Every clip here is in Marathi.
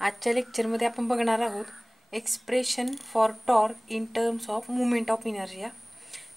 आजच्या लेक्चरमध्ये आपण बघणार आहोत expression for torque in terms of moment of inertia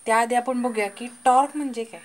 त्याआधी आपण बघूया की टॉर्क म्हणजे काय.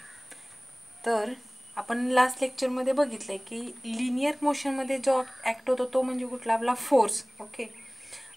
तर आपण लास्ट लेक्चरमध्ये बघितलं आहे की लिनियर मोशनमध्ये जो ॲक्ट होतो तो म्हणजे कुठला? आपला फोर्स ओके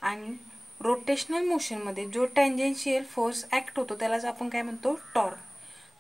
आणि रोटेशनल मोशनमध्ये जो टँजेन्शियल फोर्स ॲक्ट होतो त्यालाच आपण काय म्हणतो? टॉर्क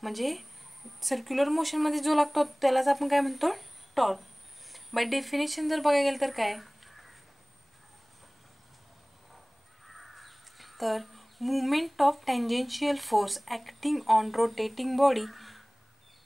म्हणजे सर्क्युलर मोशनमध्ये जो लागतो त्यालाच आपण काय म्हणतो? टॉर्क बाय डेफिनेशन जर बघायला गेलं तर काय? तर moment of tangential force acting on rotating body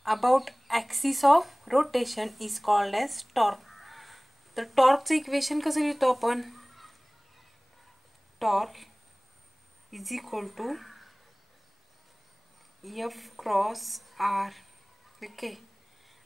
about axis of rotation is called as torque तर टॉर्कचं इक्वेशन कसं लिहितो आपण? Torque is equal to F cross R okay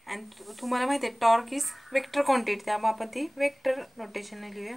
आणि तुम्हाला माहिती आहे टॉर्क इज वेक्टर क्वांटिटी त्यामुळे आपण ती वेक्टर नोटेशनने लिहूया.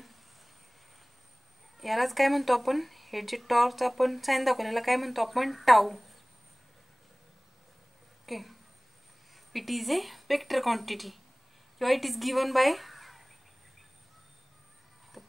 यालाच काय म्हणतो आपण? हे जे टॉर्च आपण साईन दाखवलेला काय म्हणतो आपण? Tau. Okay. It is a vector quantity किंवा इट इज गिवन बाय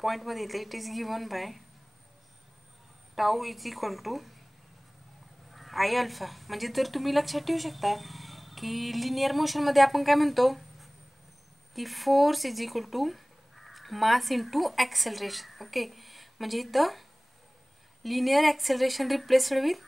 पॉईंटमध्ये येते it is given by tau is equal to I alpha म्हणजे जर तुम्ही लक्षात ठेवू शकता की लिनियर मोशनमध्ये आपण काय म्हणतो? की force is equal to mass into acceleration okay. म्हणजे इथं linear acceleration replaced with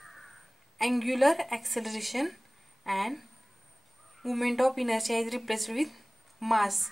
angular acceleration and moment of inertia is replaced with mass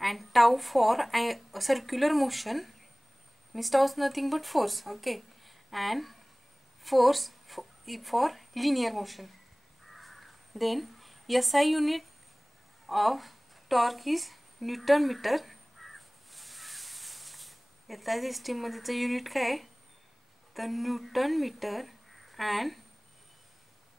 and tau for circular motion means tau's nothing but force okay and force for linear motion. Then SI unit of torque is Newton meter. एका सिस्टीममध्येचं युनिट काय आहे? तर न्यूटन मीटर अँड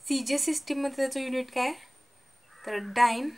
सी जे सिस्टीममध्ये त्याचं युनिट काय तर डाईन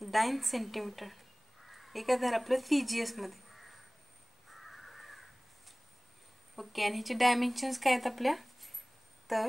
डाईन सेंटीमीटर एका धर आपलं सी जी एसमध्ये ओके आणि ह्याचे डायमेन्शन्स काय आहेत आपल्या? तर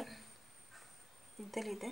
इथं लिहिते.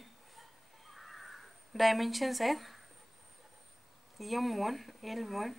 डायमेन्शन्स आहेत M one L one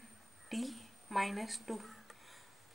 T minus two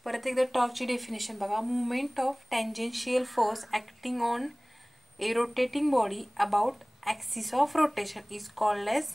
परत एकदा टॉर्कची डेफिनेशन बघा. Movement of tangential force acting on a rotating body about axis of rotation is called as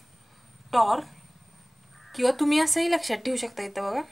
torque किंवा तुम्ही असंही लक्षात ठेवू शकता इथं बघा.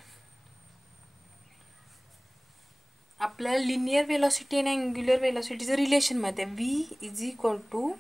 आपल्या लिनियर वेलॉसिटी आणि अँग्युलर वेलॉसिटीचं रिलेशनमध्ये V is equal to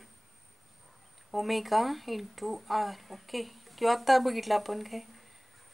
omega into R okay किंवा आत्ता बघितलं आपण काय?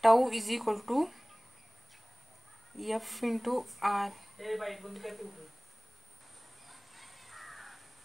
Tau is equal to F into R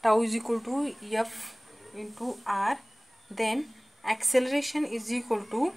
tau is equal to F into R then acceleration is equal to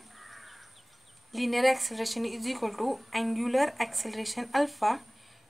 linear acceleration is equal to angular acceleration alpha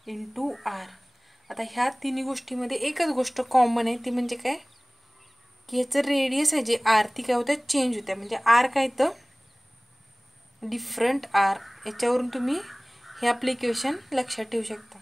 into R आता ह्या तिन्ही गोष्टीमध्ये एकच गोष्ट कॉमन आहे ती म्हणजे काय? की ह्याचं रेडियस आहे जे आर ती काय होतं चेंज होत्या. म्हणजे आर काय तर डिफरंट आर याच्यावरून तुम्ही हे ॲप्लिकेशन लक्षात ठेवू शकता.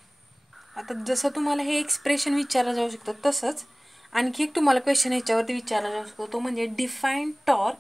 आता जसं तुम्हाला हे एक्सप्रेशन विचारलं जाऊ शकतं तसंच आणखी एक तुम्हाला क्वेश्चन ह्याच्यावरती विचारला जाऊ शकतो. तो म्हणजे define torque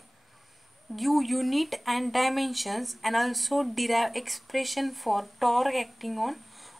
you unit and dimensions and also derive expression for torque acting on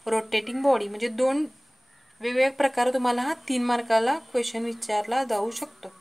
rotating body म्हणजे दोन वेगवेगळ्या प्रकारे तुम्हाला हा तीन मार्काला क्वेश्चन विचारला जाऊ शकतो.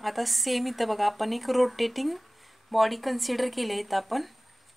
आता सेम इथं बघा आपण एक रोटेटिंग बॉडी कन्सिडर केले आहेत आपण.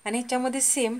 आणि ह्याच्यामध्ये सेम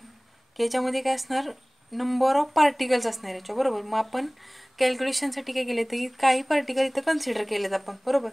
की ह्याच्यामध्ये काय असणार? नंबर ऑफ पार्टिकल्स असणार याच्या बरोबर. मग आपण कॅल्क्युलेशनसाठी काय केले तर काही पार्टिकल इथं कन्सिडर केलेत आपण बरोबर.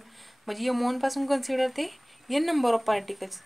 म्हणजे यमोनपासून कन्सिडर ते एन नंबर ऑफ पार्टिकल्स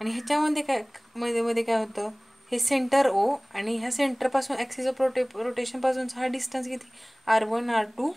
आणि ह्याच्यामध्ये काय मध्ये मध्ये काय होतं? हे सेंटर ओ आणि ह्या सेंटरपासून ॲक्सिस ऑफ रोटे रोटेशनपासूनचा हा डिस्टन्स किती? R one R two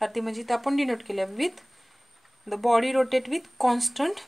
R ती म्हणजे इथं आपण डिनोट केलं with the body rotate with constant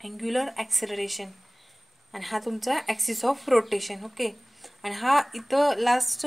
angular acceleration आणि हा तुमचा ॲक्सिस ऑफ रोटेशन ओके आणि हा इथं लास्ट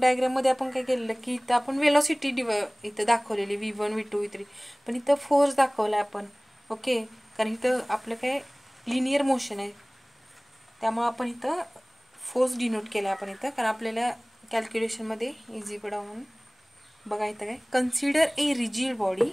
डायग्राममध्ये आपण काय केलेलं की इथं आपण वेलॉसिटी डिव इथं दाखवलेली V one V two V three पण इथं फोर्स दाखवला आहे आपण ओके कारण इथं आपलं काय लिनियर मोशन आहे. त्यामुळं आपण इथं फोर्स डिनोट केला आपण इथं कारण आपल्याला कॅल्क्युलेशनमध्ये इझी पडावं. बघा इथं काय consider a rigid body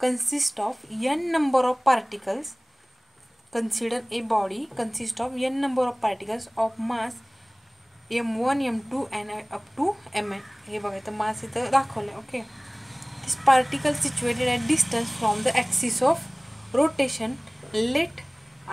consist of N number of particles consider a body consists of n number of particles of mass m1 m2 and up to mn हे बघा इथं मास इथं दाखवलं okay this particle situated at distance from the axis of rotation let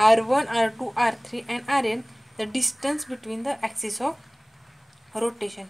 R one R two R three and R N the distance between the axis of rotation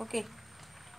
okay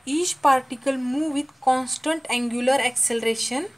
each particle move with constant angular acceleration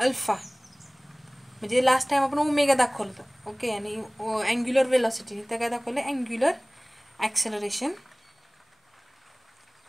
alpha म्हणजे लास्ट टाइम आपण ओमेगा दाखवलं होतं ओके आणि अँग्युलर वेलॉसिटी तर काय दाखवलं angular acceleration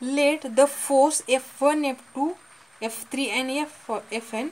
let the force F one F two F three and F F N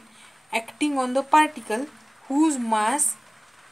acting on the particle whose mass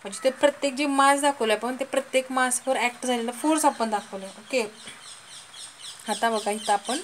म्हणजे ते प्रत्येक जे मास दाखवलं आपण ते प्रत्येक मासवर ॲक्ट झालेला फोर्स आपण दाखवलं ओके आता बघा इथं आपण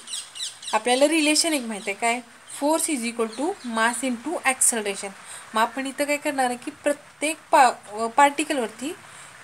आपल्याला रिलेशन एक माहिती आहे काय? Force is equal to mass into acceleration मग आपण इथं काय करणार आहे की प्रत्येक पा पार्टिकलवरती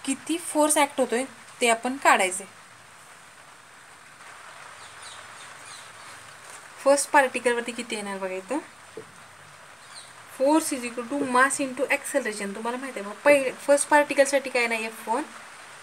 किती फोर्स ॲक्ट होतोय ते आपण काढायचे फर्स्ट पार्टिकलवरती किती येणार बघा इथं? Force is equal to mass into acceleration तुम्हाला माहिती आहे मग पहिले फर्स्ट पार्टिकलसाठी काय येणार? F one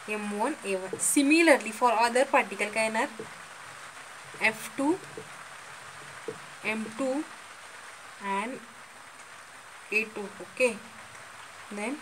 M one A one similarly for other particle काय येणार? F two m2 and a2 okay? Then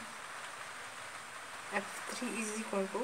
f3 is equal to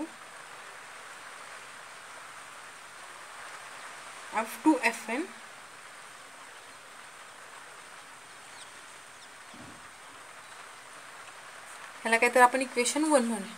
f2 fn ह्याला काय तर आपण इक्वेशन वन म्हणूया.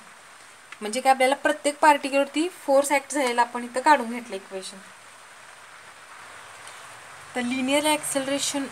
म्हणजे काय आपल्याला प्रत्येक पार्टिकलवरती फोर्स ॲक्ट झालेला आपण इथं काढून घेतलं equation the linear acceleration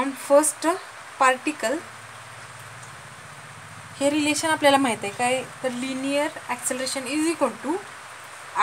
on first particle हे रिलेशन आपल्याला माहीत आहे काय? तर linear acceleration is equal to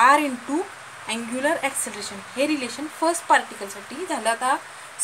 R into angular acceleration हे रिलेशन फर्स्ट पार्टिकलसाठी झालं. आता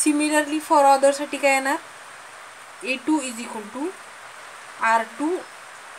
सिमिलरली फॉर ऑदरसाठी काय येणार? A two is equal to R two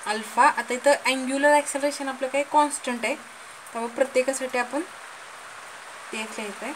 alpha आता इथं अँग्युलर ॲक्सेलरेशन आपलं काय? कॉन्स्टंट आहे. त्यामुळे प्रत्येकासाठी आपण ते लिहायचं आहे.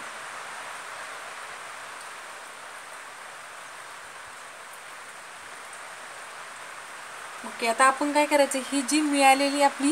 ओके आता आपण काय करायचं? ही जी मिळालेली आपली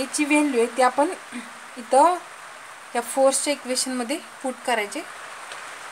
एची व्हॅल्यू आहे ती आपण इथं त्या फोर्सच्या इक्वेशनमध्ये पुट करायचे.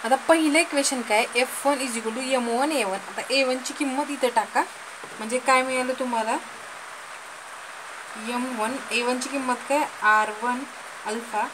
आता पहिलं इक्वेशन काय? F one is equal to M one A one आता ए वनची किंमत इथं टाका. म्हणजे काय मिळालं तुम्हाला? एम वन ए वनची किंमत काय? R one alpha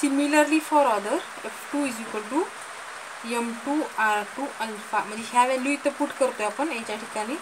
similarly for other F two is equal to M two R two alpha म्हणजे ह्या व्हॅल्यू इथं पुट करतो आपण याच्या ठिकाणी.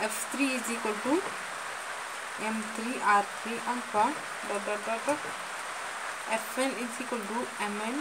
F3 is equal to m3 r3 alpha dot dot dot dot fn is equal to mn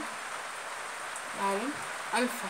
rn alpha.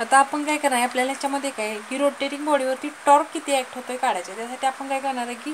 आता आपण काय करणार आहे? आपल्याला याच्यामध्ये काय आहे की रोटेटिंग बॉडीवरती टॉर्क किती ॲक्ट होतो आहे. काढायचं त्यासाठी आपण काय करणार आहे की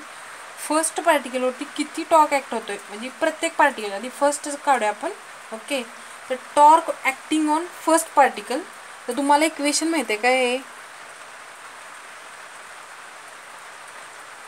फर्स्ट पार्टिकलवरती किती टॉर्क ॲक्ट होतो आहे म्हणजे प्रत्येक पार्टिकल आधी फर्स्ट काढूया आपण. ओके तर torque acting on first particle तर तुम्हाला इक्वेशन माहिती आहे काय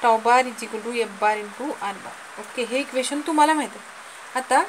tau bar is equal to F bar into R bar. Okay हे इक्वेशन तुम्हाला माहीत आहे. आता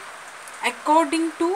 अकॉर्डिंग टू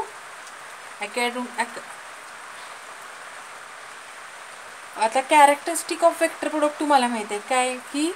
अकॅडू आता कॅरेक्टरिस्टिक ऑफ वेक्टर प्रोडक्ट तुम्हाला माहीत आहे. काय की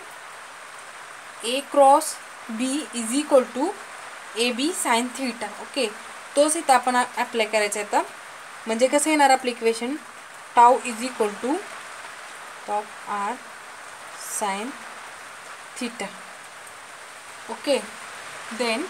A cross B is equal to A B sine theta okay तोच इथं आपण अप्लाय करायचा आहे आता. म्हणजे कसं येणार आपलं equation tau is equal to top R sine theta okay then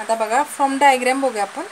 आता बघा फ्रॉम डायग्रॅम बघूया आपण.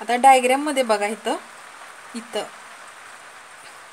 आता डायग्रॅममध्ये बघा इथं इथं.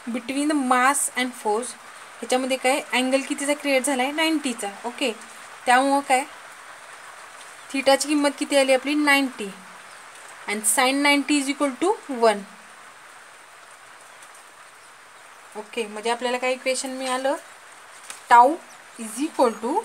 Between the mass and force ह्याच्यामध्ये काय अँगल कितीचा क्रिएट झाला आहे नाईन्टीचा ओके त्यामुळं काय? थिटाची किंमत किती आली आपली? Ninety and sine ninety is equal to one okay म्हणजे आपल्याला काय इक्वेशन मिळालं? Tau is equal to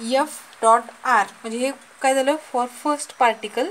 F dot R म्हणजे हे काय झालं? फॉर फर्स्ट पार्टिकल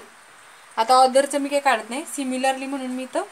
आता ऑदरचं मी काही काढत नाही. सिमिलरली म्हणून मी इथं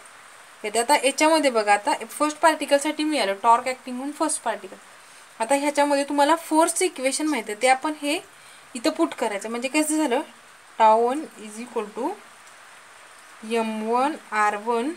येते. आता याच्यामध्ये बघा आता फर्स्ट पार्टिकलसाठी मिळालं टॉर्क ॲक्टिंग म्हणून फर्स्ट पार्टिकल आता ह्याच्यामध्ये तुम्हाला फोर्सचं इक्वेशन माहिती आहे. ते आपण हे इथं पुट करायचं. म्हणजे कसं झालं? Tau one is equal to M one R one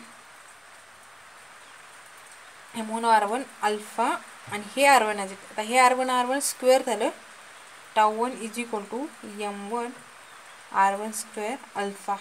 M one R one alpha आणि हे आर वन आहे आता हे R one R one square झालं. Tau one is equal to M one R one square alpha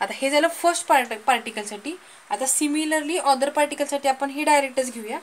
आता हे झालं फर्स्ट पार्ट पार्टिकलसाठी आता सिमिलरली अदर पार्टिकलसाठी आपण हे डायरेक्टच घेऊया.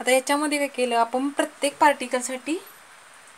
आता याच्यामध्ये काय केलं आपण प्रत्येक पार्टिकलसाठी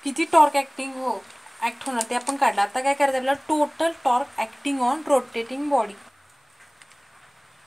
किती टॉर्क ॲक्टिंग हो ॲक्ट होणार ते आपण काढलं. आता काय करायचं आपल्याला total torque acting on rotating body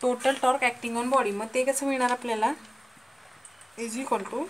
total torque acting on body मग ते कसं मिळणार आपल्याला? Is equal to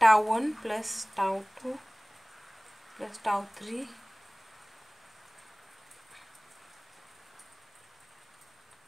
tau one plus tau two plus tau three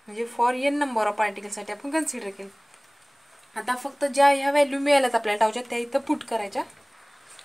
म्हणजे फॉर एन नंबर ऑफ पार्टिकलसाठी आपण कन्सिडर केलं. आता फक्त ज्या ह्या व्हॅल्यू मिळाल्यात आपल्या टावच्या त्या इथं पुट करायच्या.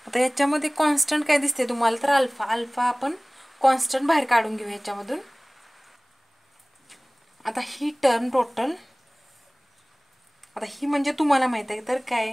आता याच्यामध्ये कॉन्स्टंट काय दिसते तुम्हाला? तर अल्फा अल्फा आपण कॉन्स्टंट बाहेर काढून घेऊ याच्यामधून आता ही टर्म टोटल आता ही म्हणजे तुम्हाला माहीत आहे तर काय?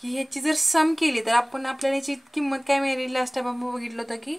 की ह्याची जर सम केली तर आपण आपल्याला याची किंमत काय मिळाली? लास्ट टाइम आपण बघितलं होतं की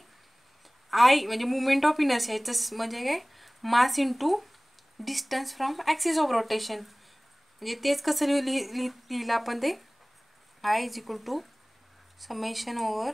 आय म्हणजे मुवमेंट ऑफ इनर्स याचं म्हणजे काय? Mass into distance from axis of rotation म्हणजे तेच कसं लिहि लिहि लिहिलं आपण ते? I is equal to summation over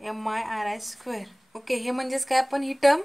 M I R I square okay हे म्हणजेच काय आपण ही टर्म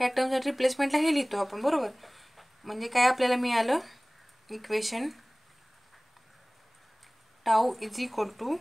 ह्या टर्मसाठी रिप्लेसमेंटला हे लिहितो आपण बरोबर? म्हणजे काय आपल्याला मिळालं? Equation tau is equal to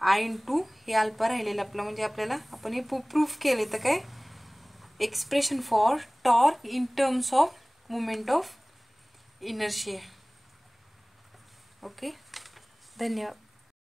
I into हे अल्पा राहिलेलं आपलं. म्हणजे आपल्याला आपण हे प्रूफ केले तर काय? Expression for torque in terms of moment of inertia okay धन्यवाद.